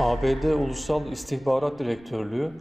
ABD Ulusal İstihbarat Direktörlüğü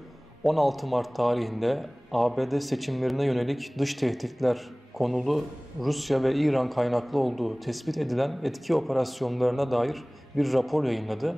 16 Mart tarihinde ABD seçimlerine yönelik dış tehditler konulu Rusya ve İran kaynaklı olduğu tespit edilen etki operasyonlarına dair bir rapor yayınladı.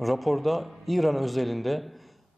Raporda İran özelinde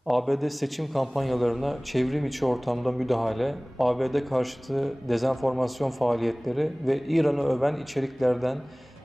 ABD seçim kampanyalarına çevrim içi ortamda müdahale, ABD karşıtı dezenformasyon faaliyetleri ve İran'ı öven içeriklerden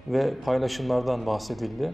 ve paylaşımlardan bahsedildi.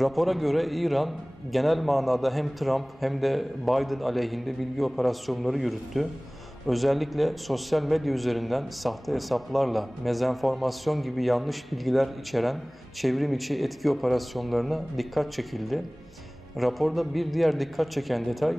Rapora göre İran genel manada hem Trump hem de Biden aleyhinde bilgi operasyonları yürüttü. Özellikle sosyal medya üzerinden sahte hesaplarla mezenformasyon gibi yanlış bilgiler içeren çevrim içi etki operasyonlarına dikkat çekildi. Raporda bir diğer dikkat çeken detay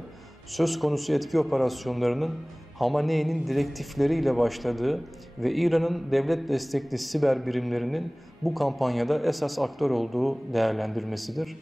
söz konusu etki operasyonlarının Hamaney'nin direktifleriyle başladığı ve İran'ın devlet destekli siber birimlerinin bu kampanyada esas aktör olduğu değerlendirmesidir.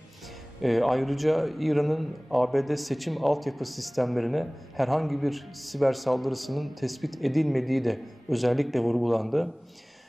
E, ayrıca İran'ın ABD seçim altyapı sistemlerine herhangi bir siber saldırısının tespit edilmediği de özellikle vurgulandı.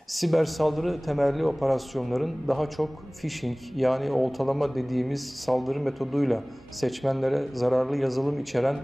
Siber saldırı temelli operasyonların daha çok phishing yani oltalama dediğimiz saldırı metoduyla seçmenlere zararlı yazılım içeren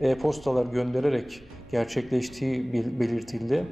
e-postalar göndererek gerçekleştiği belirtildi.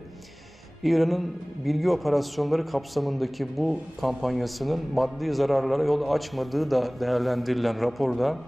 İran'ın bilgi operasyonları kapsamındaki bu kampanyasının maddi zararlara yol açmadığı da değerlendirilen raporda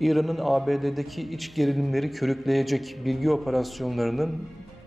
İran'ın ABD'deki iç gerilimleri körükleyecek bilgi operasyonlarının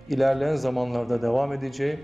ilerleyen zamanlarda devam edeceği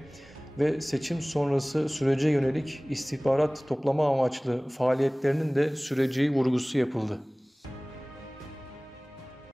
ve seçim sonrası sürece yönelik istihbarat toplama amaçlı faaliyetlerinin de süreceği vurgusu yapıldı.